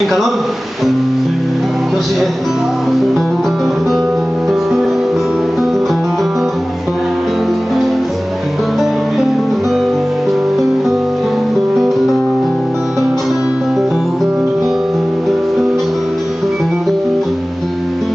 ¿En calor? Yo sí, eh.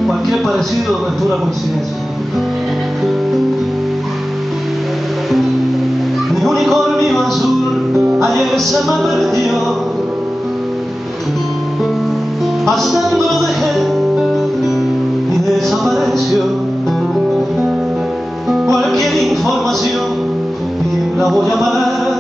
Cualquier parecido es pura coincidencia. Mi unicornio azul ayer se me perdió hasta no lo dejé desapareció. Cualquier información la voy a pagar.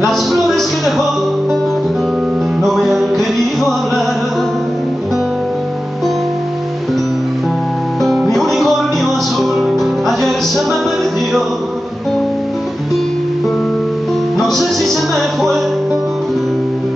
Las flores que dejó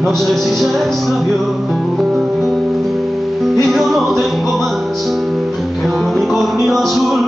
no sé si se extravió y yo no tengo más que un unicornio azul.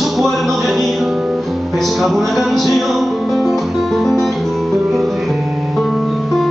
Su cuerno de anillo pescaba una canción.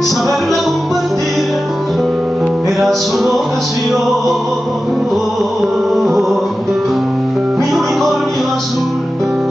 Saberla compartir era su vocación. Mi unicornio azul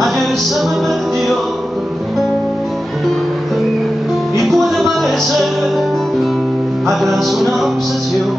ayer se me perdió y puede parecer acaso una obsesión,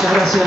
Muchas gracias.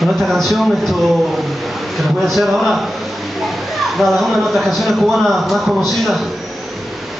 Esta canción, esto que les voy a hacer ahora, nada, una de nuestras canciones cubanas más conocidas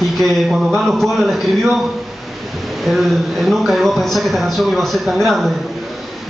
y que cuando Carlos Puebla la escribió, él, él nunca llegó a pensar que esta canción iba a ser tan grande.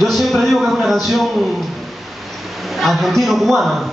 Yo siempre digo que es una canción argentino-cubana.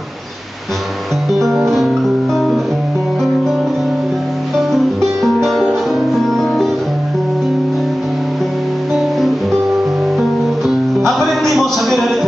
Aprendimos a quererte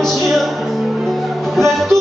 de tu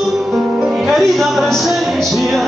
querida presencia,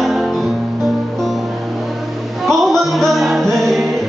comandante.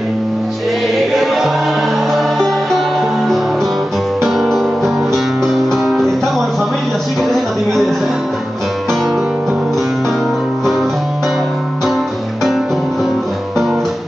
Estamos en familia, así que dejen la timidez. ¿eh?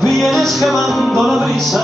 Vienes quemando la brisa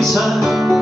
inside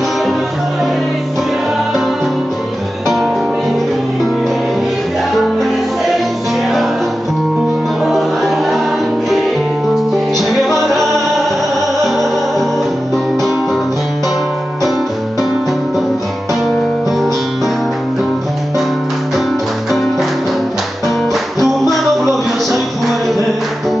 Thank you.